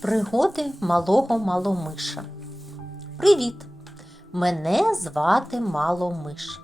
Пригоди малого маломиша. Привіт! Мене звати Маломиш.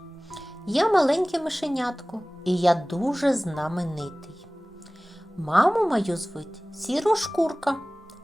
Я маленьке мишенятко, і я дуже знаменитий. Маму мою звуть Сірошкурка.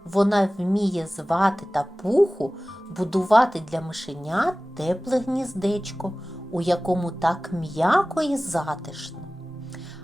Вона вміє звати та пуху будувати для мишенят тепле гніздечко, у якому так м'яко і затишно.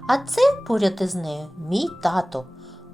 А це поряд із нею мій тато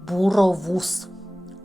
буровус.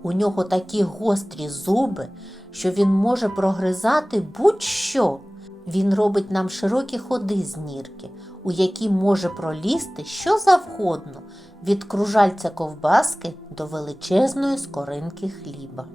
У нього такі гострі зуби, що він може прогризати будь-що. Він робить нам широкі ходи з нірки, у які може пролізти що завгодно, від кружальця ковбаски до величезної скоринки хліба.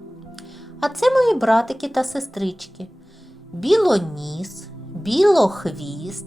А це мої братики та сестрички білоніс, білохвіст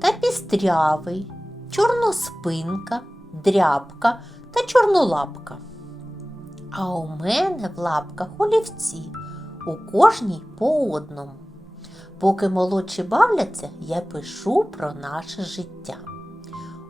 та пістрявий, чорноспинка, дрябка та чорнолапка. А у мене в лапках олівці, у кожній по одному. Поки молодші бавляться, я пишу про наше життя.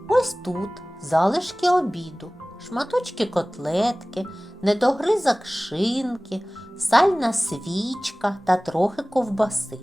Ось тут залишки обіду, шматочки котлетки, недогризок шинки, сальна свічка та трохи ковбаси.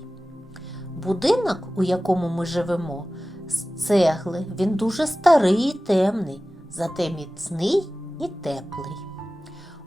Будинок, у якому ми живемо, з цегли, він дуже старий і темний, зате міцний і теплий.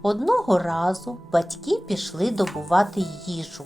Одного разу батьки пішли добувати їжу,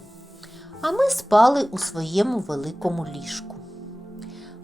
а ми спали у своєму великому ліжку.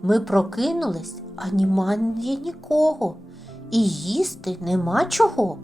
Ми прокинулись, а немає нікого, і їсти нема чого.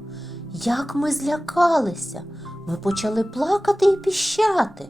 Як ми злякалися, ми почали плакати і піщати.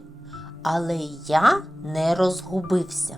Але я не розгубився.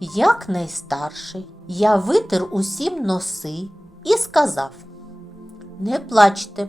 Як найстарший, я витер усім носи і сказав: Не плачте,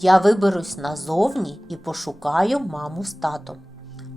я виберусь назовні і пошукаю маму з татом.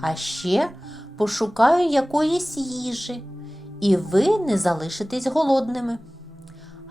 А ще пошукаю якоїсь їжі, і ви не залишитесь голодними.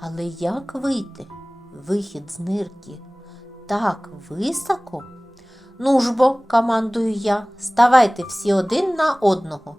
Але як вийти? Вихід з нирки так високо? Ну ж бо, командую я, ставайте всі один на одного.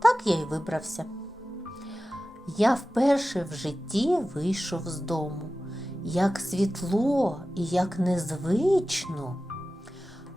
Так я й вибрався. Я вперше в житті вийшов з дому. Як світло і як незвично.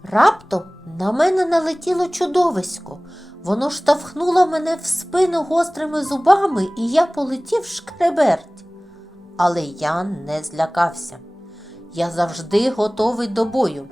Раптом на мене налетіло чудовисько. Воно штовхнуло мене в спину гострими зубами, і я полетів шкреберть. Але я не злякався. Я завжди готовий до бою.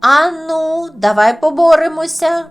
Ану, давай поборемося.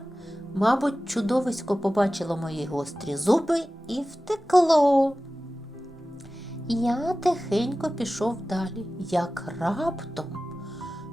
Мабуть, чудовисько побачило мої гострі зуби і втекло. Я тихенько пішов далі, як раптом.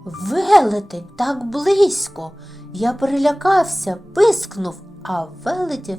Велетень так близько. Я перелякався, пискнув, а велетень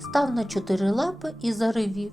став на чотири лапи і заревів.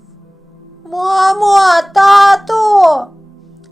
Мамо, тато!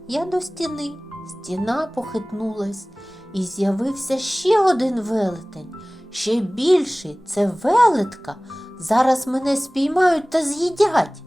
Я до стіни. Стіна похитнулась, і з'явився ще один велетень. Ще більший це велетка. Зараз мене спіймають та з'їдять.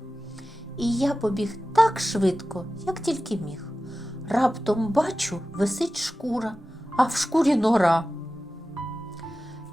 І я побіг так швидко, як тільки міг. Раптом бачу, висить шкура, а в шкурі нора.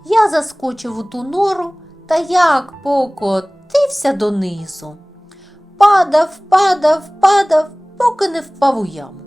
Я заскочив у ту нору та як покотився донизу. Падав, падав, падав, поки не впав у яму.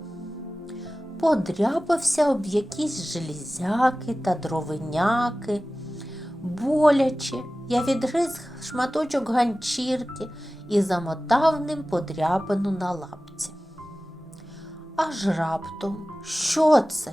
Подряпався об якісь желізяки та дровиняки. Боляче я відгриз шматочок ганчірки і замотав ним подряпину на лапці. Аж раптом, що це?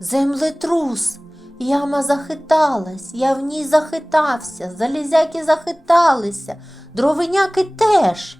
Землетрус. Яма захиталась, я в ній захитався, залізяки захиталися, дровиняки теж.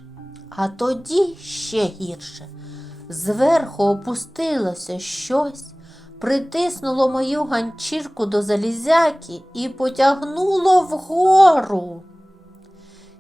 А тоді ще гірше. Зверху опустилося щось, притиснуло мою ганчірку до залізяки і потягнуло вгору.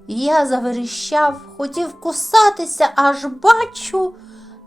Я заверіщав, хотів кусатися, аж бачу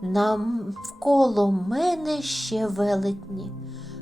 навколо мене ще велетні.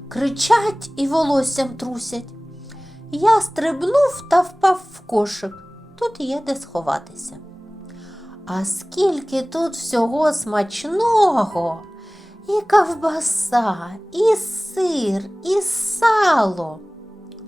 Кричать і волоссям трусять. Я стрибнув та впав в кошик. Тут є де сховатися. А скільки тут всього смачного, і ковбаса, і сир, і сало.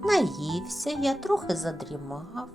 Наївся я, трохи задрімав.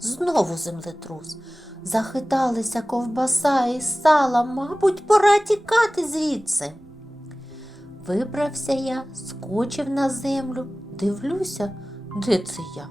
Знову землетрус. Захиталися ковбаса і сала, мабуть, пора тікати звідси. Вибрався я, скочив на землю, дивлюся, де це я.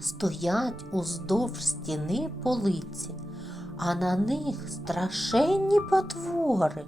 Стоять уздовж стіни полиці, а на них страшенні потвори,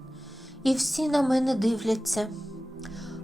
і всі на мене дивляться.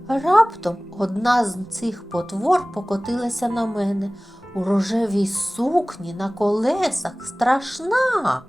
Раптом одна з цих потвор покотилася на мене у рожевій сукні на колесах страшна.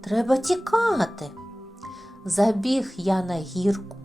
Треба тікати. Забіг я на гірку,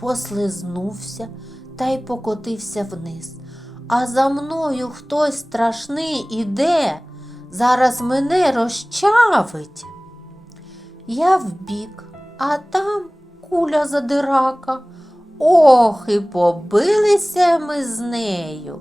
послизнувся та й покотився вниз. А за мною хтось страшний іде, зараз мене розчавить. Я вбік, а там куля задирака. Ох, і побилися ми з нею.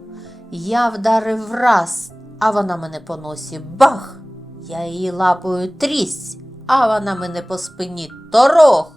Я вдарив раз, а вона мене по носі бах. Я її лапою трісь, а вона мене по спині торох.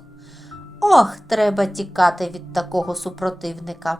Ох, треба тікати від такого супротивника.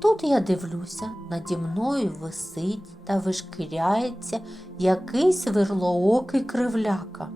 Тут я дивлюся, наді мною висить та вишкіряється якийсь верлоокий кривляка.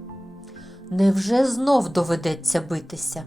Невже знов доведеться битися?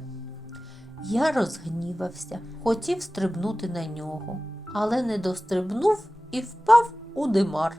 Я розгнівався, хотів стрибнути на нього, але не дострибнув і впав у димар.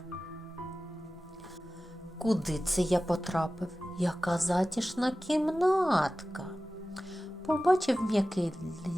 Куди це я потрапив? Яка затішна кімнатка. Побачив м'яке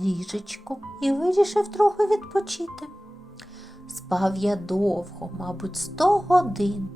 ліжечко і вирішив трохи відпочити. Спав я довго, мабуть, сто годин.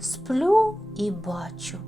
Сплю і бачу,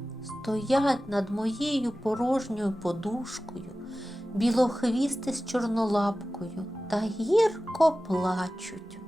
стоять над моєю порожньою подушкою білохвісти з чорнолапкою та гірко плачуть.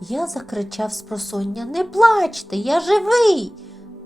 Я закричав з просоння Не плачте, я живий,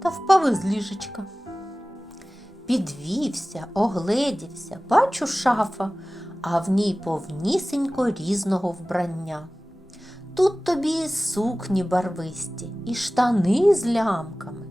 та впав із ліжечка. Підвівся, огледівся, бачу шафа, а в ній повнісенько різного вбрання. Тут тобі і сукні барвисті, і штани з лямками.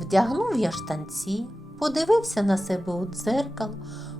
Вдягнув я штанці, подивився на себе у дзеркало.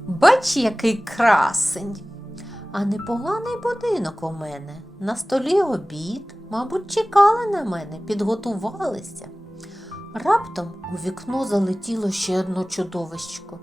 Бач, який красень. А непоганий будинок у мене. На столі обід, мабуть, чекали на мене, підготувалися. Раптом у вікно залетіло ще одно чудовисько.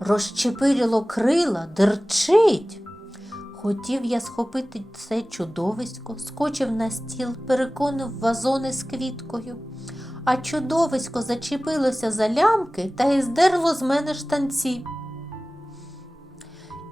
Розчепирило крила, дерчить. Хотів я схопити це чудовисько, скочив на стіл, переконив вазони з квіткою, а чудовисько зачепилося за лямки та й здерло з мене штанці.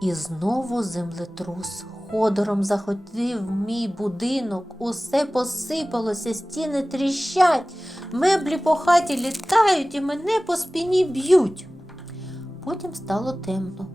І знову землетрус ходором захотів мій будинок, усе посипалося, стіни тріщать, меблі по хаті літають і мене по спині б'ють. Потім стало темно,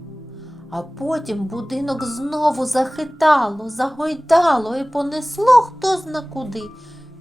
а потім будинок знову захитало, загойдало і понесло хто зна куди.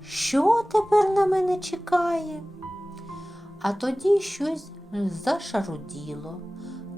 Що тепер на мене чекає? А тоді щось зашаруділо.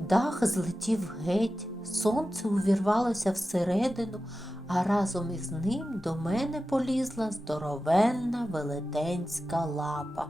Дах злетів геть, сонце увірвалося всередину, а разом із ним до мене полізла здоровенна велетенська лапа.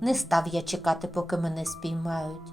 Не став я чекати, поки мене спіймають.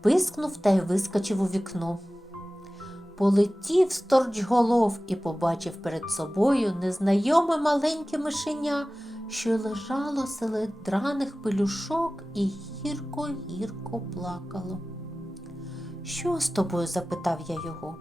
Пискнув та й вискочив у вікно. Полетів сторч голов і побачив перед собою незнайоме маленьке мишеня, що лежало серед драних пелюшок і гірко-гірко плакало. Що з тобою? запитав я його.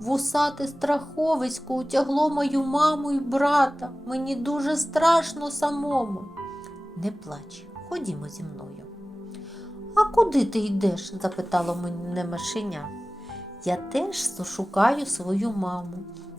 Вусате страховисько утягло мою маму і брата. Мені дуже страшно самому. Не плач, ходімо зі мною. А куди ти йдеш? запитало мене мишеня. Я теж шукаю свою маму.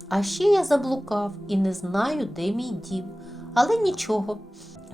А ще я заблукав і не знаю, де мій дім. Але нічого,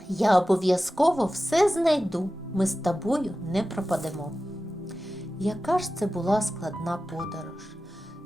я обов'язково все знайду. Ми з тобою не пропадемо. Яка ж це була складна подорож,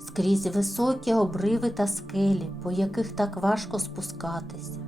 скрізь високі обриви та скелі, по яких так важко спускатися.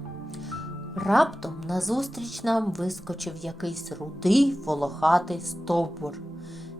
Раптом назустріч нам вискочив якийсь рудий волохатий стовбур.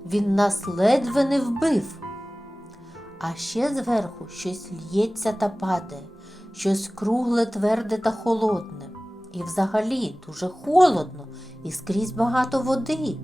Він нас ледве не вбив. А ще зверху щось л'ється та падає, щось кругле, тверде та холодне. І взагалі дуже холодно і скрізь багато води.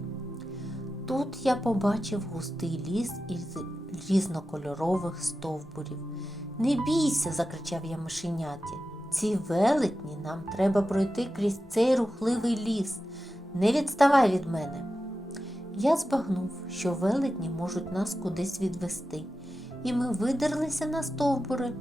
Тут я побачив густий ліс із різнокольорових стовбурів. Не бійся, закричав я мишеняті. Ці велетні нам треба пройти крізь цей рухливий ліс. Не відставай від мене. Я збагнув, що велетні можуть нас кудись відвести, і ми видерлися на стовбури.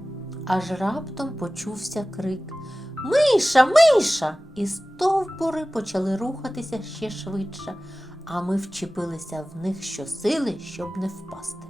Аж раптом почувся крик Миша, Миша! І стовбури почали рухатися ще швидше, а ми вчепилися в них щосили, щоб не впасти.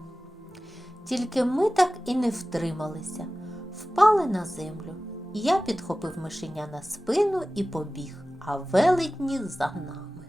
Тільки ми так і не втрималися, впали на землю. Я підхопив мишеня на спину і побіг, а велетні за нами.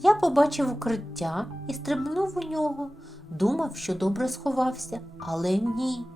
Я побачив укриття і стрибнув у нього, думав, що добре сховався, але ні.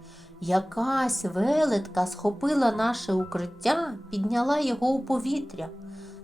Якась велетка схопила наше укриття, підняла його у повітря.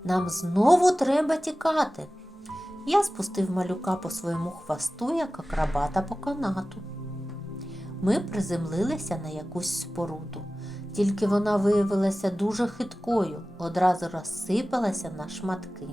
Нам знову треба тікати. Я спустив малюка по своєму хвосту, як акрабата по канату. Ми приземлилися на якусь споруду, тільки вона виявилася дуже хиткою, одразу розсипалася на шматки.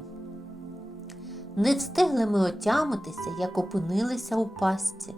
Не встигли ми отямитися, як опинилися у пастці.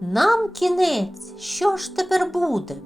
Нам кінець, що ж тепер буде?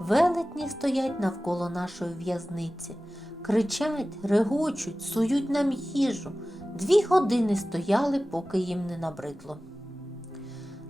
Велетні стоять навколо нашої в'язниці, кричать, регочуть, сують нам їжу. Дві години стояли, поки їм не набридло.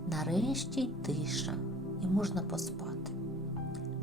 Нарешті тиша, і можна поспати.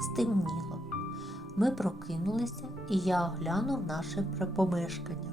Стемніло. Ми прокинулися, і я оглянув наше помешкання.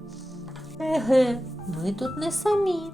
Еге, ми тут не самі.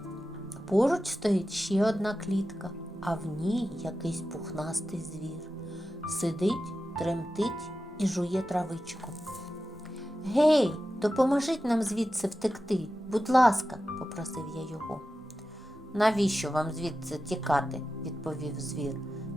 Поруч стоїть ще одна клітка, а в ній якийсь пухнастий звір. Сидить, тремтить і жує травичку. Гей, допоможіть нам звідси втекти, будь ласка, попросив я його. Навіщо вам звідси тікати? відповів звір.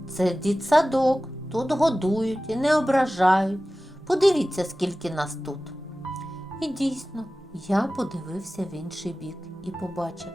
Це дітсадок, тут годують і не ображають. Подивіться, скільки нас тут. І дійсно, я подивився в інший бік і побачив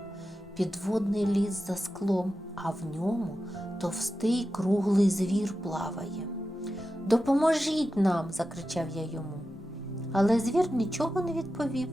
підводний ліс за склом, а в ньому товстий круглий звір плаває. Допоможіть нам, закричав я йому. Але звір нічого не відповів.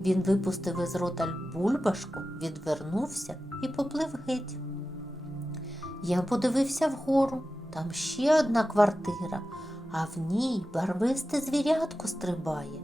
Він випустив із рота бульбашку, відвернувся і поплив геть. Я подивився вгору, там ще одна квартира, а в ній барвисте звірятко стрибає.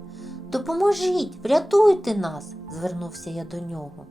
Допоможіть, врятуйте нас, звернувся я до нього.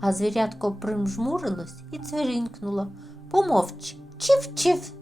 А звірятко примжмурилось і цвірінькнуло. Помовч, чив-чив,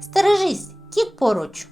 стережись, кіт поруч.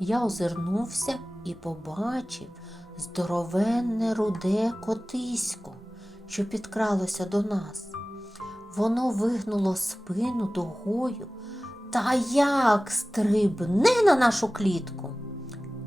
Я озирнувся і побачив здоровенне руде котисько, що підкралося до нас. Воно вигнуло спину дугою та як стрибне на нашу клітку.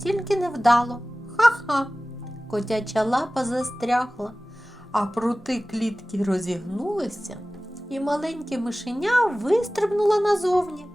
Тільки не вдало. Ха-ха. Котяча лапа застрягла, а прути клітки розігнулися, і маленьке мишеня вистрибнуло назовні.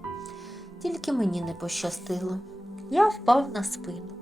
Тільки мені не пощастило. Я впав на спину,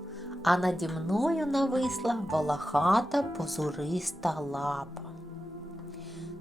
а наді мною нависла волохата позуриста лапа.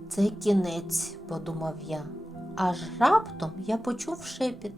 Це кінець, подумав я, аж раптом я почув шепіт.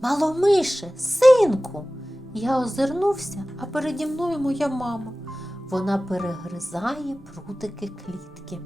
Маломише, синку. Я озирнувся, а переді мною моя мама. Вона перегризає прутики клітки.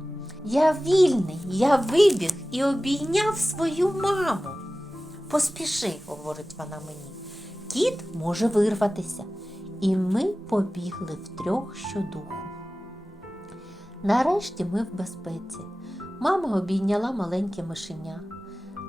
Я вільний, я вибіг і обійняв свою маму. Поспіши, говорить вона мені. Кіт може вирватися. І ми побігли втрьох щодуху. Нарешті ми в безпеці. Мама обійняла маленьке мишеня.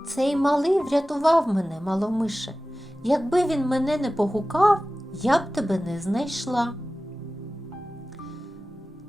Цей малий врятував мене, маломише. Якби він мене не погукав, я б тебе не знайшла.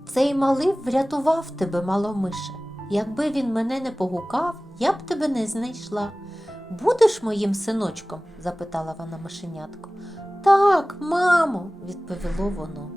Цей малий врятував тебе, маломише. Якби він мене не погукав, я б тебе не знайшла. Будеш моїм синочком? запитала вона мишенятко. Так, мамо, відповіло воно.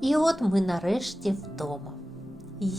І от ми нарешті вдома.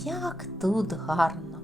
Як тут гарно!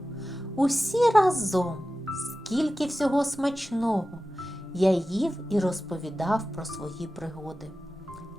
Усі разом, скільки всього смачного. Я їв і розповідав про свої пригоди.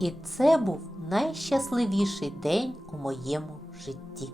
І це був найщасливіший день у моєму житті.